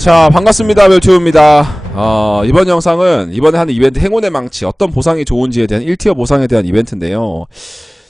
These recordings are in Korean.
자 반갑습니다. 멸튜브입니다. 어, 이번 영상은 이번에 하는 이벤트 행운의 망치 어떤 보상이 좋은지에 대한 1티어 보상에 대한 이벤트인데요.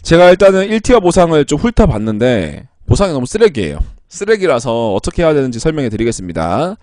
제가 일단은 1티어 보상을 좀 훑어봤는데 보상이 너무 쓰레기예요. 쓰레기라서 어떻게 해야 되는지 설명해 드리겠습니다.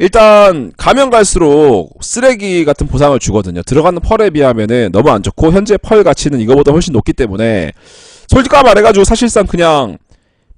일단 가면 갈수록 쓰레기 같은 보상을 주거든요. 들어가는 펄에 비하면은 너무 안 좋고 현재 펄 가치는 이거보다 훨씬 높기 때문에 솔직히 말해가지고 사실상 그냥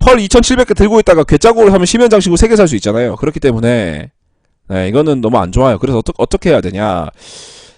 펄 2700개 들고 있다가 괴짜고로 사면 심연장신구 3개 살 수 있잖아요. 그렇기 때문에 네, 이거는 너무 안 좋아요. 그래서 어떠, 어떻게 해야 되냐.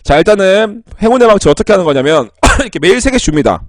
자, 일단은 행운의 망치 어떻게 하는 거냐면 이렇게 매일 3개씩 줍니다.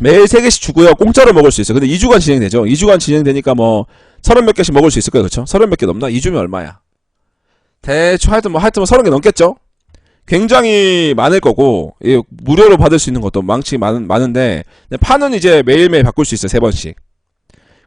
매일 3개씩 주고요. 공짜로 먹을 수 있어요. 근데 2주간 진행되죠. 2주간 진행되니까 뭐 서른 몇 개씩 먹을 수 있을 거예요. 그렇죠? 서른 몇개 넘나? 2주면 얼마야? 대충 하여튼 뭐 하여튼 뭐 서른 개 넘겠죠? 굉장히 많을 거고 이 무료로 받을 수 있는 것도 망치 많은 많은데 판은 이제 매일매일 바꿀 수 있어요 세 번씩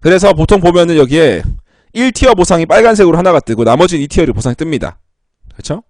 그래서 보통 보면은 여기에 1티어 보상이 빨간색으로 하나가 뜨고 나머지 2티어로 보상이 뜹니다 그렇죠?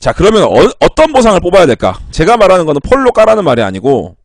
자 그러면 어, 떤 보상을 뽑아야 될까 제가 말하는 거는 펄로 까라는 말이 아니고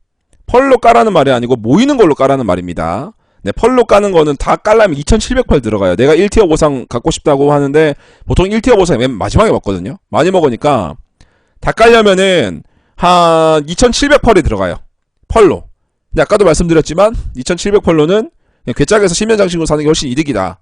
펄로 까라는 말이 아니고 모이는 걸로 까라는 말입니다 네, 펄로 까는 거는 다 깔라면 2700펄 들어가요. 내가 1티어 보상 갖고 싶다고 하는데 보통 1티어 보상이 맨 마지막에 먹거든요. 많이 먹으니까 다 깔려면은 한 2700펄이 들어가요. 펄로. 근데 아까도 말씀드렸지만 2700펄로는 괴짝에서 심연장신구 사는 게 훨씬 이득이다.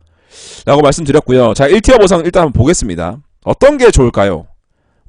라고 말씀드렸고요. 자, 1티어 보상 일단 한번 보겠습니다. 어떤 게 좋을까요?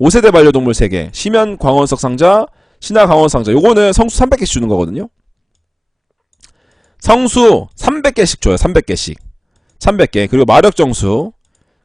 5세대 반려동물 3개, 심연 광원석 상자, 신화 강원 상자. 요거는 성수 300개씩 주는 거거든요. 성수 300개씩 줘요. 300개씩. 300개. 그리고 마력 정수.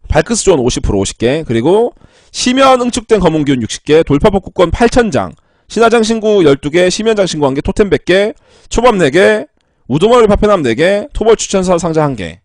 발크스 존 50% 50개. 그리고 심연 응축된 검은 기운 60개, 돌파 복구권 8,000장, 신화장 신구 12개, 심연장 신구 1개, 토템 100개, 초밥 4개, 우두머리 파편함 4개, 토벌 추천사 상자 1개.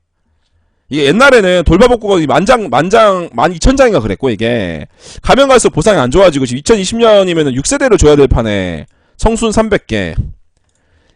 이게 옛날에는 돌파 복구권이 만장, 만장, 12,000장인가 그랬고, 이게. 가면 갈수록 보상이 안 좋아지고, 지금 2020년이면은 6세대를 줘야 될 판에 성순 300개.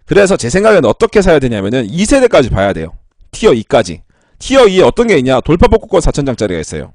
그래서 제 생각에는 어떻게 사야 되냐면은 2세대까지 봐야 돼요. 티어 2까지. 티어 2에 어떤 게 있냐? 돌파 복구권 4,000장짜리가 있어요.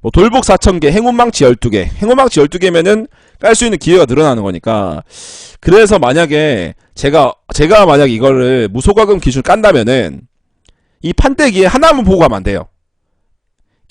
뭐 돌복 4,000개, 행운망치 12개. 행운망치 12개면은 깔 수 있는 기회가 늘어나는 거니까. 그래서 만약에 제가 제가 만약 이거를 무소가금 기준 깐다면은 이 판때기에 하나만 보고 가면 안 돼요.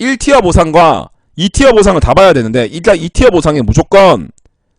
1티어 보상과 2티어 보상을 다 봐야 되는데 일단 2티어 보상에 무조건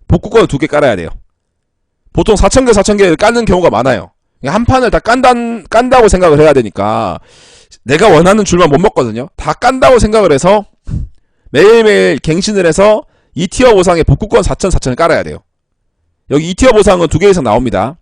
복구권을 두 개 깔아야 돼요. 보통 4,000개, 4,000개 까는 경우가 많아요. 한 판을 다 깐다, 깐다고 생각을 해야 되니까 내가 원하는 줄만 못 먹거든요. 다 깐다고 생각을 해서 매일매일 갱신을 해서 2티어 보상에 복구권 4천 4천을 깔아야 돼요. 여기 2티어 보상은 두 개 이상 나옵니다.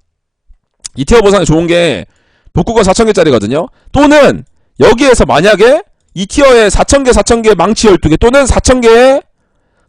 2티어 보상이 좋은 게 복구권 4천개짜리거든요. 또는 여기에서 만약에 2티어에 4천개 4천개 망치 12개 또는 4천개에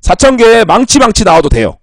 4천개의 망치 망치 나와도 돼요.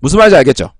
무슨 말인지 알겠죠?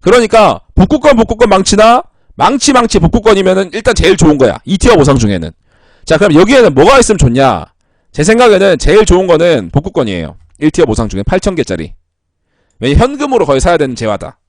그러니까 복구권 복구권 망치나 망치 망치 복구권이면은 일단 제일 좋은 거야. 2티어 보상 중에는. 자, 그럼 여기에는 뭐가 있으면 좋냐? 제 생각에는 제일 좋은 거는 복구권이에요. 1티어 보상 중에 8,000개짜리. 왜냐 현금으로 거의 사야 되는 재화다.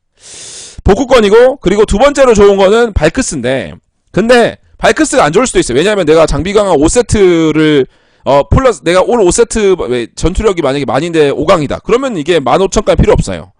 복구권이고, 그리고 두 번째로 좋은 거는 발크스인데, 근데 발크스가 안 좋을 수도 있어요. 왜냐면 내가 장비 강화 5세트를, 어, 플러스, 내가 올 5세트 왜 전투력이 만약에 만인데 5강이다. 그러면 이게 15,000까지 필요 없어요.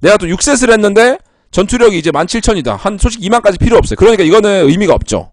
내가 또 6세트를 했는데, 전투력이 이제 17,000이다. 한, 솔직히 2만까지 필요 없어요. 그러니까 이거는 의미가 없죠.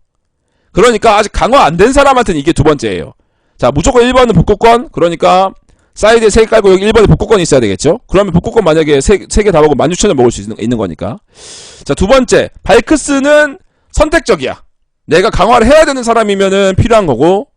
그러니까 아직 강화 안 된 사람한테는 이게 두 번째예요. 자, 무조건 1번은 복구권. 그러니까 사이드에 3개 깔고 여기 1번에 복구권이 있어야 되겠죠? 그러면 복구권 만약에 3, 3개 다 먹으면 16,000원 먹을 수 있는, 있는 거니까. 자, 두 번째. 발크스는 선택적이야. 내가 강화를 해야 되는 사람이면은 필요한 거고,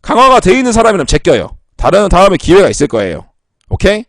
강화가 돼 있는 사람이라면 제껴요. 다른 다음에 기회가 있을 거예요. 오케이?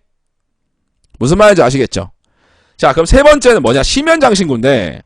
무슨 말인지 아시겠죠? 자, 그럼 세 번째는 뭐냐? 심연장신구인데,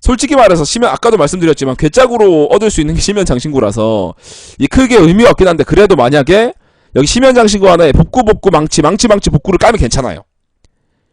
솔직히 말해서 심연 아까도 말씀드렸지만 괴짝으로 얻을 수 있는 게 심연 장신구라서 이 크게 의미가 없긴 한데 그래도 만약에 여기 심연 장신구 하나에 복구 복구 망치 망치 망치 복구를 까면 괜찮아요.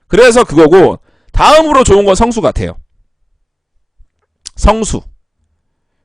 그래서 그거고 다음으로 좋은 건 성수 같아요. 성수.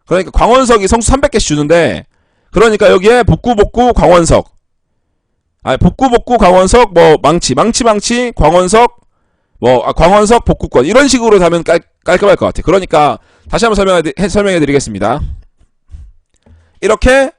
그러니까 광원석이 성수 300개씩 주는데 그러니까 여기에 복구 복구 광원석. 아 복구 복구 광원석 뭐 망치 망치 망치 광원석 뭐 아, 광원석 복구권 이런 식으로 가면 깔, 깔끔할 것 같아요. 그러니까 다시 한번 설명해, 해- 설명해 드리겠습니다. 이렇게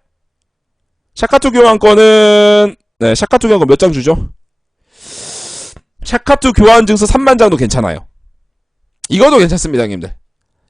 샤카투 교환권은 네 샤카투 교환권 몇 장 주죠? 샤카투 교환 증서 3만 장도 괜찮아요. 이거도 괜찮습니다, 형님들.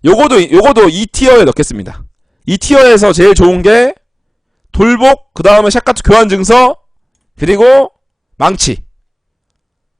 요거도 요거도 2티어에 넣겠습니다. 2티어에서 제일 좋은 게 돌복, 그 다음에 샷카트 교환 증서, 그리고 망치.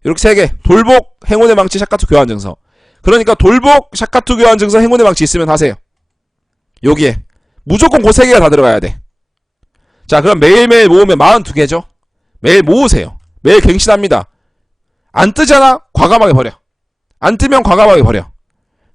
이렇게 세 개. 돌복, 행운의 망치, 샷카트 교환 증서. 그러니까 돌복, 샷카트 교환 증서, 행운의 망치 있으면 하세요. 여기에. 무조건 그 세 개가 다 들어가야 돼. 자, 그럼 매일매일 모으면 42개죠? 매일 모으세요. 매일 갱신합니다. 안 뜨잖아? 과감하게 버려. 안 뜨면 과감하게 버려.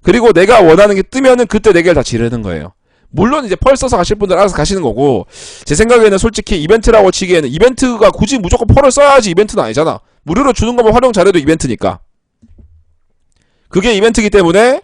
그리고 내가 원하는 게 뜨면은 그때 네 개를 다 지르는 거예요. 물론 이제 펄 써서 가실 분들 알아서 가시는 거고 제 생각에는 솔직히 이벤트라고 치기에는 이벤트가 굳이 무조건 펄을 써야지 이벤트는 아니잖아. 무료로 주는 것만 활용 잘해도 이벤트니까. 그게 이벤트이기 때문에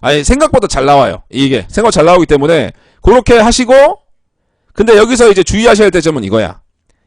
아니 생각보다 잘 나와요. 이게 생각 잘 나오기 때문에 그렇게 하시고 근데 여기서 이제 주의하셔야 될 점은 이거야.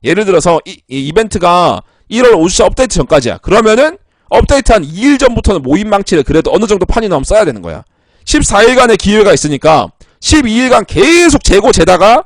예를 들어서 이, 이 이벤트가 1월 5주차 업데이트 전까지야. 그러면은 업데이트 한 2일 전부터는 모임 망치를 그래도 어느 정도 판이 나오면 써야 되는 거야. 14일간의 기회가 있으니까 12일간 계속 재고 재다가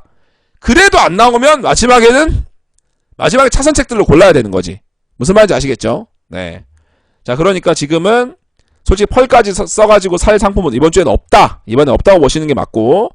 그래도 안 나오면 마지막에는 마지막에 차선책들로 골라야 되는 거지. 무슨 말인지 아시겠죠? 네. 자, 그러니까 지금은 솔직히 펄까지 써- 써가지고 살 상품은 이번 주에는 없다. 이번에 없다고 보시는 게 맞고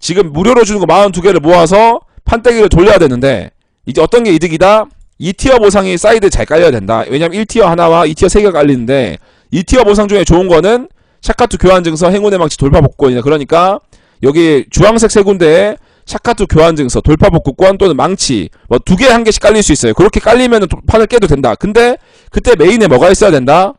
지금 무료로 주는 거 42개를 모아서 판때기를 돌려야 되는데 이제 어떤 게 이득이다? 2티어 보상이 사이드에 잘 깔려야 된다. 왜냐면 1티어 하나와 2티어 3개가 깔리는데 2티어 보상 중에 좋은 거는 샤카투 교환 증서, 행운의 망치, 돌파 복권이다. 그러니까 여기 주황색 세 군데에 샤카투 교환 증서, 돌파 복구권 또는 망치 뭐 두 개 한 개씩 깔릴 수 있어요. 그렇게 깔리면은 도- 판을 깨도 된다. 근데 그때 메인에 뭐가 있어야 된다?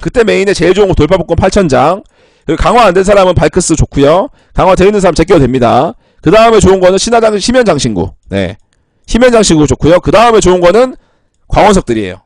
그때 메인에 제일 좋은 거 돌파 복권 8,000장. 그리고 강화 안 된 사람은 발크스 좋고요. 강화 되어 있는 사람 제껴도 됩니다. 그 다음에 좋은 거는 신화장 심연 장신구. 네. 심연 장신구 좋고요. 그 다음에 좋은 거는 광원석들이에요.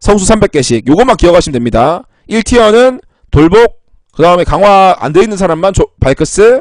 성수 300개씩. 요것만 기억하시면 됩니다. 1티어는 돌복, 그 다음에 강화 안 돼 있는 사람만 조- 발크스,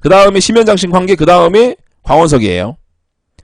그 다음에 심연장신 관계, 그 다음에 광원석이에요.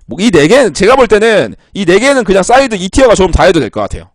뭐 이 네 개는 제가 볼 때는 이 네 개는 그냥 사이드 2티어가 좋으면 다 해도 될 것 같아요.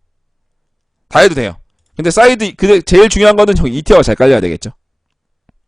다 해도 돼요. 근데 사이드 근데 제일 중요한 거는 형 2티어가 잘 깔려야 되겠죠.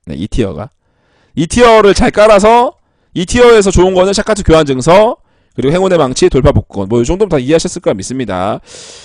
네, 2티어가 2티어를 잘 깔아서 2티어에서 좋은 거는 샤카트 교환 증서 그리고 행운의 망치 돌파 복권 뭐 이 정도면 다 이해하셨을 거라 믿습니다.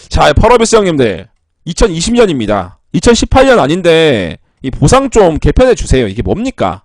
자, 펄어비스 형님들 2020년입니다. 2018년 아닌데 이 보상 좀 개편해 주세요. 이게 뭡니까?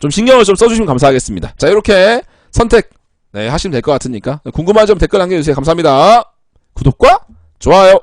좀 신경을 좀 써주시면 감사하겠습니다. 자, 이렇게 선택 네, 하시면 될 것 같으니까 궁금한 점 댓글 남겨주세요. 감사합니다. 구독과 좋아요.